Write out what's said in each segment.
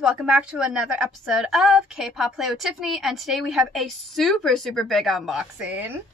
welcome back to another episode of K-Pop Play with Tiffany, and today we have a super, super big unboxing.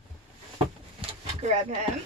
Grab him.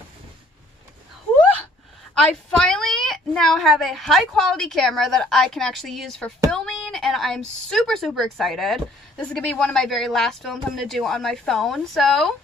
Woo! I finally now have a high quality camera that I can actually use for filming, and I'm super, super excited. This is gonna be one of my very last films I'm gonna do on my phone, so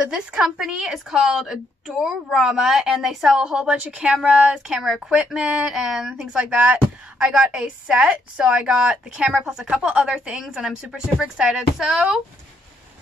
so this company is called Adorama and they sell a whole bunch of cameras, camera equipment, and things like that. I got a set, so I got the camera plus a couple other things and I'm super, super excited. So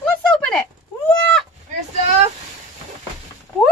let's open it. Wah! First off, woo!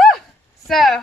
So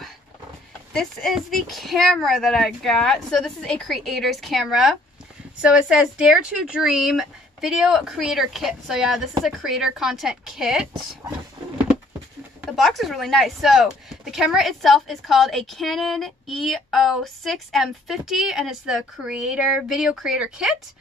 this is the camera that I got. So this is a creator's camera. So it says Dare to Dream Video Creator Kit. So yeah, this is a creator content kit. Box is really nice. So the camera itself is called a Canon EO6M50 and it's the creator video creator kit.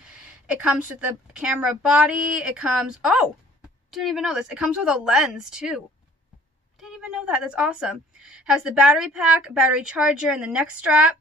It comes with the camera body. It comes, oh, didn't even know this. It comes with a lens too. Didn't even know that. That's awesome. It has the battery pack, battery charger, and the neck strap.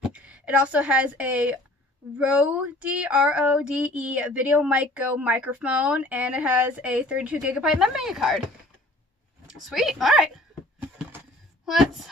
It also has a Rode, R-O-D-E Video Mic Go microphone, and it has a 32 gigabyte memory card. Sweet. All right. Let's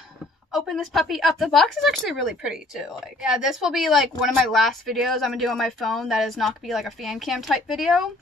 open this puppy up. The box is actually really pretty too. Like, yeah, this will be like one of my last videos I'm gonna do on my phone. That is not gonna be like a fan cam type video.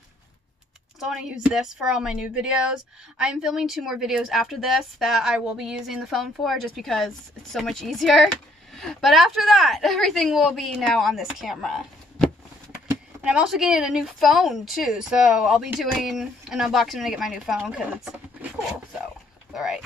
So I want to use this for all my new videos. I'm filming two more videos after this that I will be using the phone for just because it's so much easier. But after that, everything will be now on this camera. And I'm also getting a new phone too, so I'll be doing an unboxing when I get my new phone because it's pretty cool. So, alright.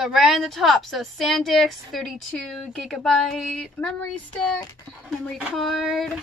So right on the top, so SanDisk 32 gigabyte memory stick, memory card.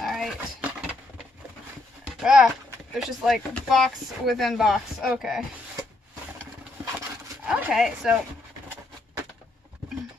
Alright. Ah, there's just like box within box. Okay. Okay, so I'm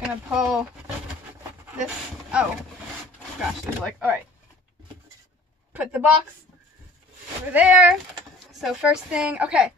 gonna pull this. Oh, gosh, there's like, all right. Put the box over there. So first thing, okay.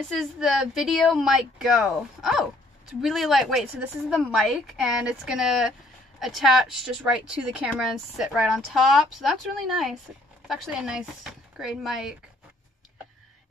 This is the Video Mic Go. Oh, it's really lightweight. So this is the mic and it's gonna attach just right to the camera and sit right on top. So that's really nice. It's actually a nice grade mic.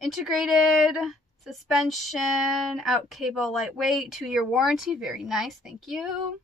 Integrated suspension, out cable, lightweight, two-year warranty. Very nice, thank you.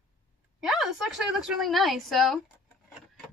Yeah, this actually looks really nice. So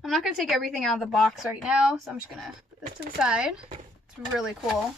I'm not to take everything out of the box right now, so I'm just to put this to the side. It's really cool.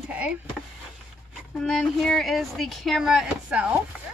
Okay. And then here is the camera itself.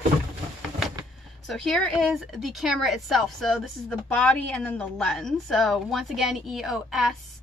So here is the camera itself. So this is the body and then the lens. So once again, EOS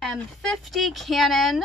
M50 Canon.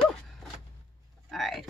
All right.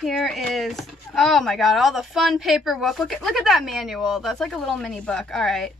Here is, oh my God, all the fun paperwork. Look at, look at that manual. That's like a little mini book. All right.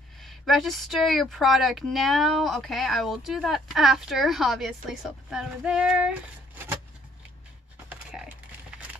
Register your product now. Okay, I will do that after, obviously. So I'll put that over there.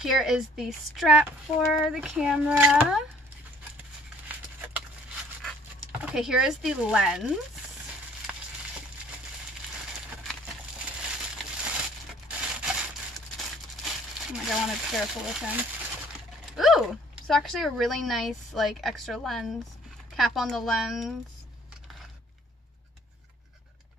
Here is the strap for the camera. Okay, here is the lens. Oh my god, I want to be careful with him. Ooh, it's actually a really nice, like, extra lens cap on the lens.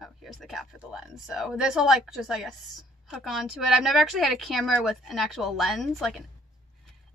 Oh, here's the cap for the lens. So this will like just, I guess, hook onto it. I've never actually had a camera with an actual lens, like an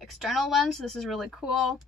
external lens. So this is really cool.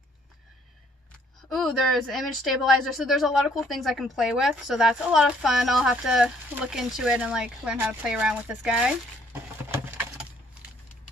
Ooh, there's image stabilizer. So there's a lot of cool things I can play with. So that's a lot of fun. I'll have to look into it and like learn how to play around with this guy.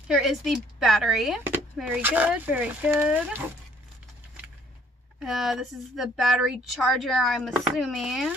Here is the battery. Very good, very good. Uh, this is the battery charger, I'm assuming.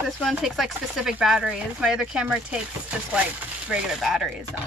This one takes like specific batteries. My other camera takes just like regular batteries. So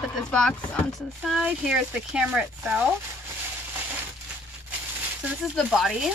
put this box onto the side. Here's the camera itself. So this is the body.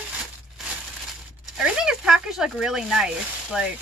Everything is packaged like really nice. Like,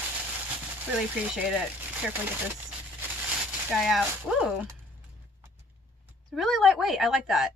really appreciate it. Carefully get this guy out. Ooh. It's really lightweight. I like that.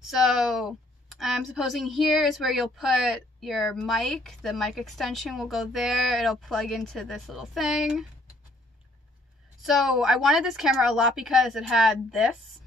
So I'm supposing here is where you'll put your mic. The mic extension will go there. It'll plug into this little thing. So I wanted this camera a lot because it had this,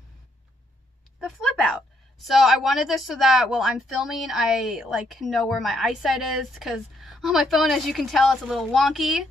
the flip out. So I wanted this so that while I'm filming, I like know where my eyesight is because on my phone, as you can tell, it's a little wonky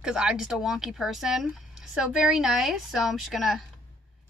because I'm just a wonky person. So very nice. So I'm just gonna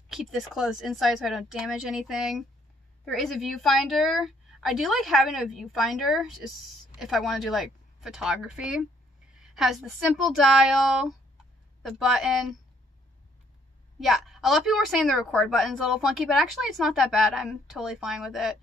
keep this closed inside so I don't damage anything. There is a viewfinder. I do like having a viewfinder just if I want to do like photography. Has the simple dial, the button, yeah, a lot of people were saying the record button's a little funky, but actually it's not that bad. I'm totally fine with it.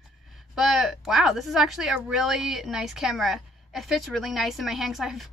But wow, this is actually a really nice camera. It fits really nice in my hand because I have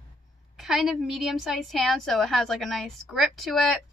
kind of medium-sized hands, so it has like a nice grip to it.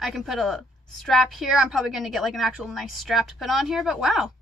I can put a strap here. I'm probably going to get like an actual nice strap to put on here, but wow.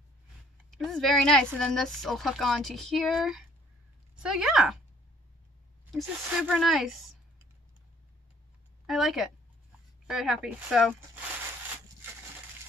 This is very nice. And then this will hook onto here. So yeah, this is super nice. I like it very happy. So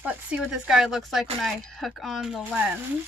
let's see what this guy looks like when I hook on the lens.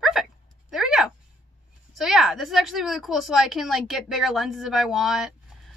Perfect. There we go. So yeah, this is actually really cool. So I can like get bigger lenses if I want.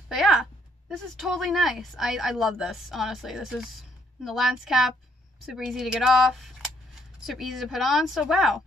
But yeah, this is totally nice. I, I love this, honestly. This is the lens cap. Super easy to get off. Super easy to put on. So wow.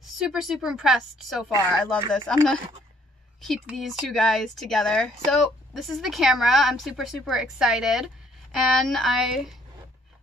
Super, super impressed so far. I love this. I'm gonna keep these two guys together. So this is the camera. I'm super, super excited. And I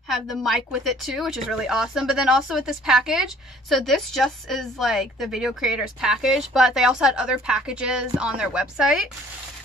have the mic with it too, which is really awesome. But then also with this package, so this just is like the video creator's package, but they also had other packages on their website.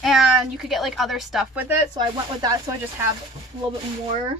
And you could get like other stuff with it. So I went with that, so I just have a little bit more.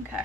Okay.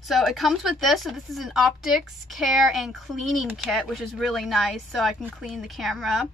So it comes with this. So this is an optics care and cleaning kit, which is really nice. So I can clean the camera.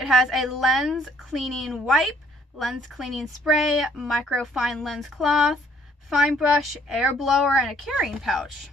It has a lens cleaning wipe, lens cleaning spray, microfine lens cloth, fine brush, air blower, and a carrying pouch.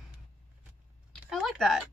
I like that.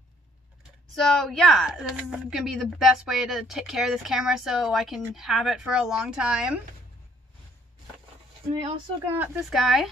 So yeah, this is going to be the best way to take care of this camera so I can have it for a long time. And I also got this guy.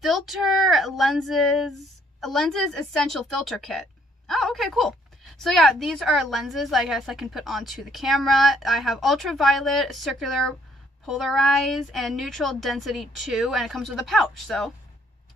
Filter lenses, lenses essential filter kit. Oh, okay, cool. So yeah, these are lenses I guess I can put onto the camera. I have ultraviolet, circular, polarized, and neutral density 2, and it comes with a pouch. So,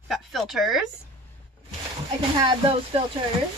got filters. I can have those filters.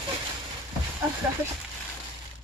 Oh gosh.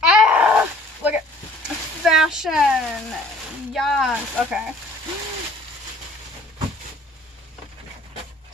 Ah! Look at fashion. Yes. Okay.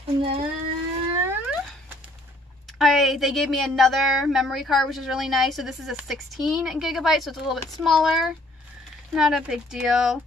And then I they gave me another memory card, which is really nice. So this is a 16 gigabyte, so it's a little bit smaller. Not a big deal.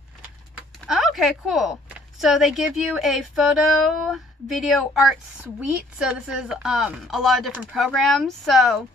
Okay, cool. So they give you a photo video art suite. So this is um, a lot of different programs. So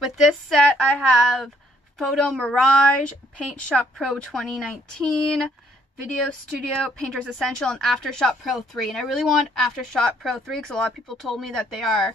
with this set, I have Photo Mirage, Paint Shop Pro 2019, Video Studio, Painter's Essential, and Aftershot Pro 3. And I really want Aftershot Pro 3 because a lot of people told me that they are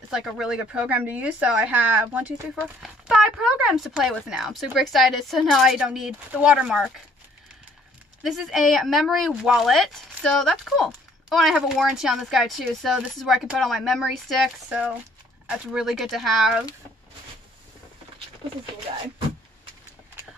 it's like a really good program to use. So I have one, two, three, four, five programs to play with now. I'm super excited. So now I don't need the watermark. This is a memory wallet. So that's cool. Oh, and I have a warranty on this guy too. So this is where I can put all my memory sticks. So that's really good to have. This little guy?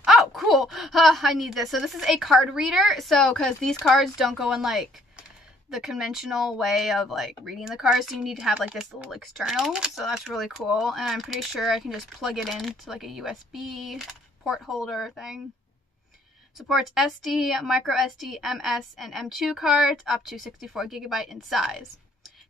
Oh, cool. Uh, I need this. So this is a card reader. So, because these cards don't go in like the conventional way of like reading the cards. So you need to have like this little external. So that's really cool. And I'm pretty sure I can just plug it into like a USB port holder thing. Supports SD, micro SD, MS, and M2 cards up to 64 gigabyte in size.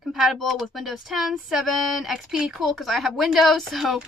Compatible with Windows 10, 7, XP. Cool, because I have Windows, so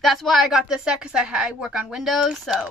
that's why I got this set, because I, I work on Windows, so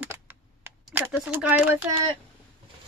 got this little guy with it.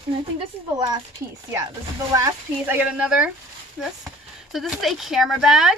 And I think this is the last piece. Yeah, this is the last piece. I get another, this. So this is a camera bag.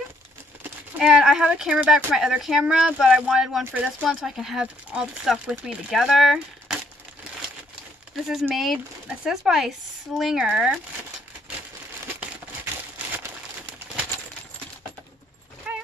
And I have a camera bag for my other camera, but I wanted one for this one so I can have all the stuff with me together. This is made, it says by Slinger. Okay.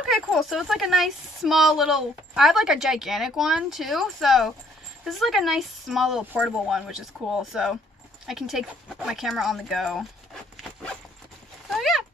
Okay, cool. So it's like a nice small little, I have like a gigantic one too. So this is like a nice small little portable one, which is cool. So I can take my camera on the go. So yeah,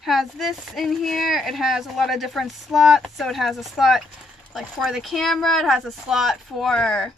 has this in here. It has a lot of different slots. So it has a slot like for the camera. It has a slot for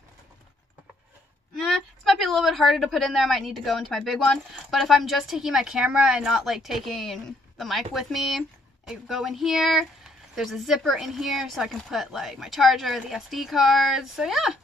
eh, this might be a little bit harder to put in there. I might need to go into my big one. But if I'm just taking my camera and not like taking the mic with me, I go in here. There's a zipper in here so I can put like my charger, the SD cards. So yeah,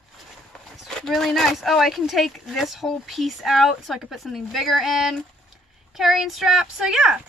it's really nice. Oh, I can take this whole piece out so I can put something bigger in. Carrying strap. So yeah,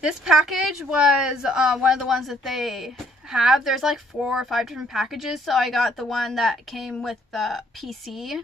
this package was uh, one of the ones that they have. There's like four or five different packages. So I got the one that came with the PC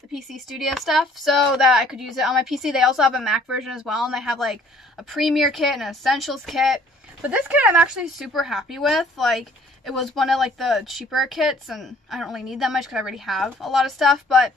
The PC Studio stuff so that I could use it on my PC. They also have a Mac version as well, and they have like a Premier kit and an Essentials kit. But this kit I'm actually super happy with. Like, it was one of like the cheaper kits, and I don't really need that much because I already have a lot of stuff, but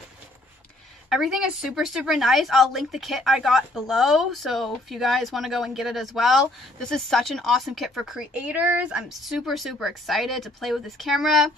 everything is super, super nice. I'll link the kit I got below, so if you guys want to go and get it as well. This is such an awesome kit for creators. I'm super, super excited to play with this camera.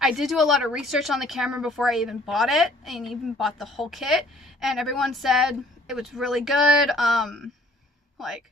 I did do a lot of research on the camera before I even bought it and even bought the whole kit and everyone said it was really good. Um, like,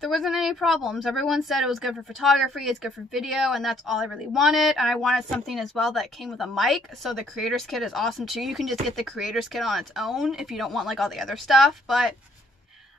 there wasn't any problems. Everyone said it was good for photography, it's good for video, and that's all I really wanted. And I wanted something as well that came with a mic. So the creator's kit is awesome too. You can just get the creator's kit on its own if you don't want like all the other stuff. But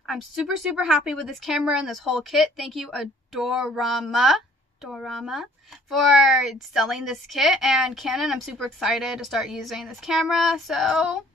I'm super, super happy with this camera and this whole kit. Thank you, Adorama Dorama for selling this kit and Canon I'm super excited to start using this camera so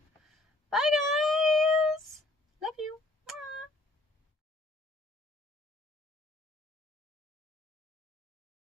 bye guys